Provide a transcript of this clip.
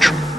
True.